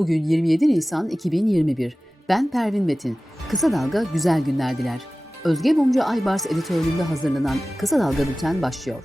Bugün 27 Nisan 2021. Ben Pervin Metin. Kısa Dalga güzel günler diler. Özge Mumcu Aybars editörlüğünde hazırlanan Kısa Dalga Bülten başlıyor.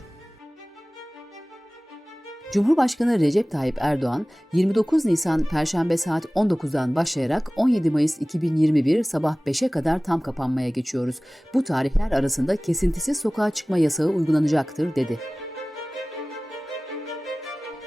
Cumhurbaşkanı Recep Tayyip Erdoğan 29 Nisan Perşembe saat 19'dan başlayarak 17 Mayıs 2021 sabah 5'e kadar tam kapanmaya geçiyoruz. Bu tarihler arasında kesintisiz sokağa çıkma yasağı uygulanacaktır dedi.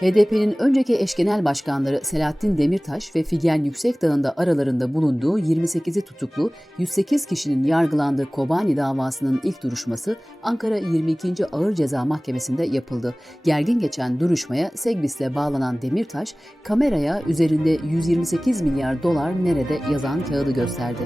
HDP'nin önceki eş genel başkanları Selahattin Demirtaş ve Figen Yüksekdağ'ın aralarında bulunduğu 28'i tutuklu 108 kişinin yargılandığı Kobani davasının ilk duruşması Ankara 22. Ağır Ceza Mahkemesi'nde yapıldı. Gergin geçen duruşmaya Segbis'le bağlanan Demirtaş, kameraya üzerinde 128 milyar dolar nerede yazan kağıdı gösterdi.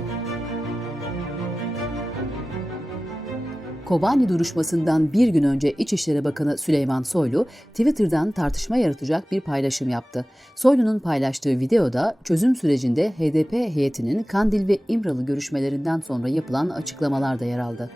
Kobani duruşmasından bir gün önce İçişleri Bakanı Süleyman Soylu, Twitter'dan tartışma yaratacak bir paylaşım yaptı. Soylu'nun paylaştığı videoda çözüm sürecinde HDP heyetinin Kandil ve İmralı görüşmelerinden sonra yapılan açıklamalar da yer aldı.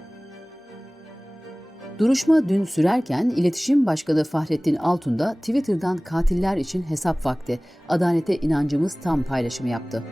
Duruşma dün sürerken İletişim Başkanı Fahrettin Altun da Twitter'dan katiller için hesap vakti, adalete inancımız tam paylaşımı yaptı.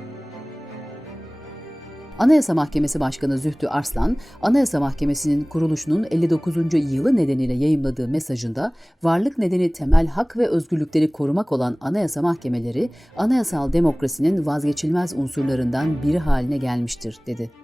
Anayasa Mahkemesi Başkanı Zühtü Arslan, Anayasa Mahkemesi'nin kuruluşunun 59. yılı nedeniyle yayımladığı mesajında varlık nedeni temel hak ve özgürlükleri korumak olan anayasa mahkemeleri anayasal demokrasinin vazgeçilmez unsurlarından biri haline gelmiştir dedi.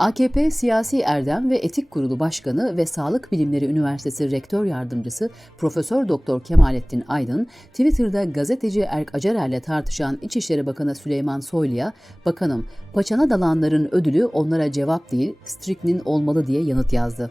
AKP Siyasi Erdem ve Etik Kurulu Başkanı ve Sağlık Bilimleri Üniversitesi Rektör Yardımcısı Profesör Doktor Kemalettin Aydın, Twitter'da gazeteci Erk Acarer'le tartışan İçişleri Bakanı Süleyman Soylu'ya, "Bakanım, paçana dalanların ödülü onlara cevap değil, striknin olmalı." diye yanıt yazdı.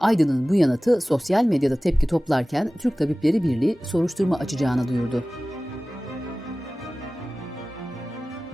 Aydın'ın bu yanıtı sosyal medyada tepki toplarken Türk Tabipleri Birliği soruşturma açacağını duyurdu.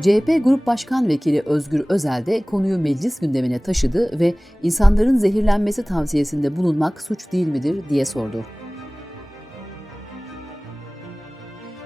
CHP Grup Başkan Vekili Özgür Özel de konuyu meclis gündemine taşıdı ve insanların zehirlenmesi tavsiyesinde bulunmak suç değil midir diye sordu.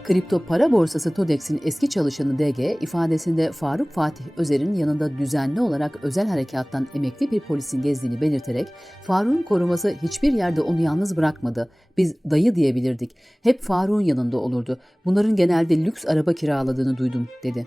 Kripto para borsası Todex'in eski çalışanı DG ifadesinde Faruk Fatih Özer'in yanında düzenli olarak özel harekattan emekli bir polisin gezdiğini belirterek Faruk'un koruması hiçbir yerde onu yalnız bırakmadı. Biz dayı diyebilirdik. Hep Faruk'un yanında olurdu. Bunların genelde lüks araba kiraladığını duydum dedi.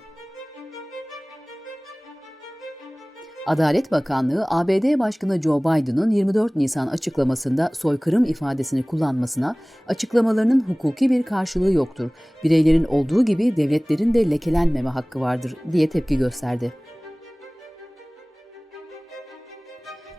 Adalet Bakanlığı, ABD Başkanı Joe Biden'ın 24 Nisan açıklamasında soykırım ifadesini kullanmasına, açıklamalarının hukuki bir karşılığı yoktur, bireylerin olduğu gibi devletlerin de lekelenmeme hakkı vardır diye tepki gösterdi.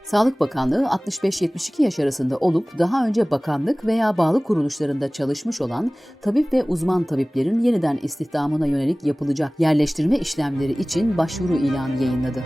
Sağlık Bakanlığı 65-72 yaş arasında olup daha önce bakanlık veya bağlı kuruluşlarında çalışmış olan tabip ve uzman tabiplerin yeniden istihdamına yönelik yapılacak yerleştirme işlemleri için başvuru ilanı yayınladı.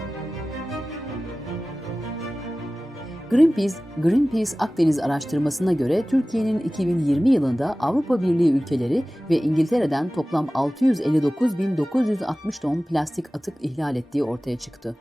Greenpeace, Greenpeace Akdeniz araştırmasına göre Türkiye'nin 2020 yılında Avrupa Birliği ülkeleri ve İngiltere'den toplam 659.960 ton plastik atık ihlal ettiği ortaya çıktı.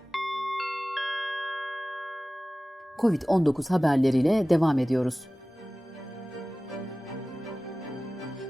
Covid-19 haberleriyle devam ediyoruz.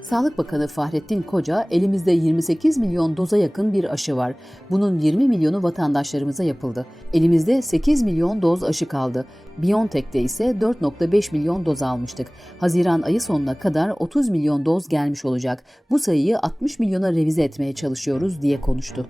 Sağlık Bakanı Fahrettin Koca, elimizde 28 milyon doza yakın bir aşı var. Bunun 20 milyonu vatandaşlarımıza yapıldı. Elimizde 8 milyon doz aşı kaldı. BioNTech'te ise 4.5 milyon doz almıştık. Haziran ayı sonuna kadar 30 milyon doz gelmiş olacak. Bu sayıyı 60 milyona revize etmeye çalışıyoruz diye konuştu.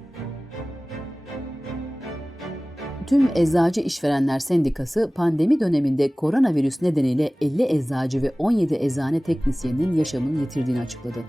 Tüm Eczacı İşverenler Sendikası pandemi döneminde koronavirüs nedeniyle 50 eczacı ve 17 eczane teknisyeninin yaşamını yitirdiğini açıkladı.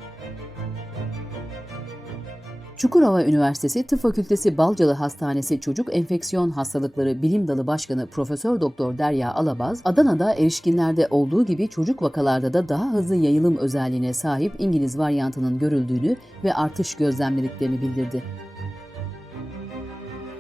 Çukurova Üniversitesi Tıp Fakültesi Balcalı Hastanesi Çocuk Enfeksiyon Hastalıkları Bilim Dalı Başkanı Profesör Doktor Derya Alabaz, Adana'da erişkinlerde olduğu gibi çocuk vakalarda da daha hızlı yayılım özelliğine sahip İngiliz varyantının görüldüğünü ve artış gözlemlediklerini bildirdi.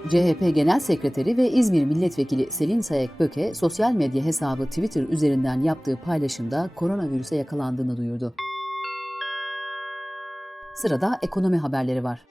CHP Genel Sekreteri ve İzmir Milletvekili Selin Sayek Böke sosyal medya hesabı Twitter üzerinden yaptığı paylaşımda koronavirüse yakalandığını duyurdu. Sırada ekonomi haberleri var.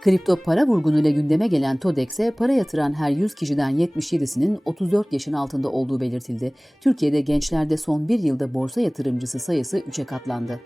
Kripto para vurgunuyla gündeme gelen TODEX'e para yatıran her 100 kişiden 77'sinin 34 yaşın altında olduğu belirtildi. Türkiye'de gençlerde son bir yılda borsa yatırımcısı sayısı 3'e katlandı.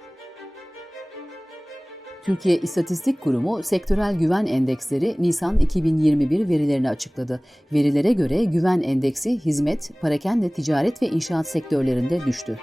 Türkiye İstatistik Kurumu sektörel güven endeksleri Nisan 2021 verilerini açıkladı. Verilere göre güven endeksi hizmet, parakende ticaret ve inşaat sektörlerinde düştü.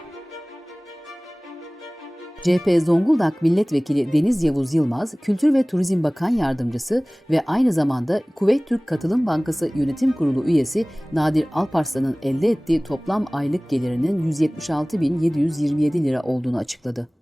CHP Zonguldak Milletvekili Deniz Yavuz Yılmaz, Kültür ve Turizm Bakan Yardımcısı ve aynı zamanda Kuveyt Türk Katılım Bankası Yönetim Kurulu üyesi Nadir Alparslan'ın elde ettiği toplam aylık gelirinin 176.727 lira olduğunu açıkladı.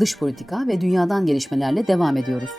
Dış politika ve dünyadan gelişmelerle devam ediyoruz.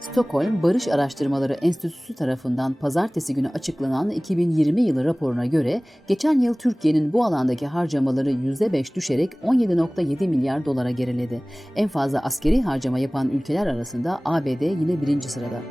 Stockholm Barış Araştırmaları Enstitüsü tarafından pazartesi günü açıklanan 2020 yılı raporuna göre geçen yıl Türkiye'nin bu alandaki harcamaları %5 düşerek 17.7 milyar dolara geriledi. En fazla askeri harcama yapan ülkeler arasında ABD yine birinci sırada.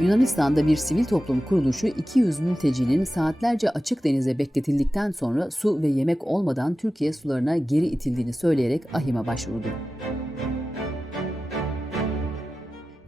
Yunanistan'da bir sivil toplum kuruluşu 200 mültecinin saatlerce açık denize bekletildikten sonra su ve yemek olmadan Türkiye sularına geri itildiğini söyleyerek ahime başvurdu.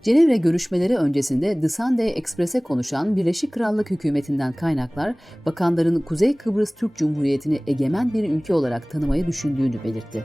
Cenevre görüşmeleri öncesinde The Sunday Express'e konuşan Birleşik Krallık hükümetinden kaynaklar, bakanların Kuzey Kıbrıs Türk Cumhuriyeti'ni egemen bir ülke olarak tanımayı düşündüğünü belirtti.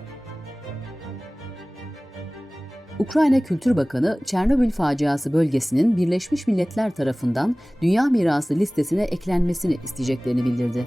Ukrayna Kültür Bakanı, Çernobil faciası bölgesinin Birleşmiş Milletler tarafından Dünya Mirası listesine eklenmesini isteyeceklerini bildirdi.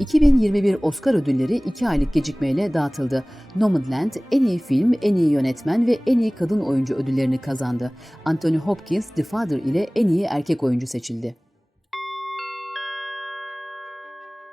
2021 Oscar ödülleri 2 aylık gecikmeyle dağıtıldı. Nomadland en iyi film, en iyi yönetmen ve en iyi kadın oyuncu ödüllerini kazandı. Anthony Hopkins The Father ile en iyi erkek oyuncu seçildi.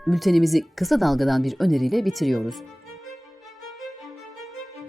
Bültenimizi kısa dalgadan bir öneriyle bitiriyoruz.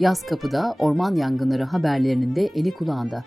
Yaz kapıda orman yangınları haberlerinin de eli kulağında.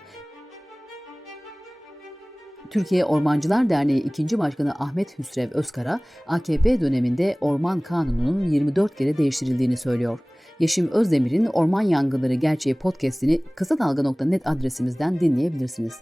Türkiye Ormancılar Derneği 2. Başkanı Ahmet Hüsrev Özkara, AKP döneminde Orman Kanunu'nun 24 kere değiştirildiğini söylüyor. Yeşim Özdemir'in Orman Yangınları Gerçeği podcast'ini kısa dalga.net adresimizden dinleyebilirsiniz.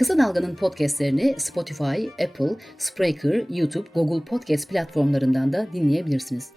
Kısa Dalga'nın podcastlerini Spotify, Apple, Spreaker, YouTube, Google Podcast platformlarından da dinleyebilirsiniz.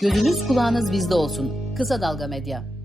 Gözünüz kulağınız bizde olsun. Kısa Dalga Medya.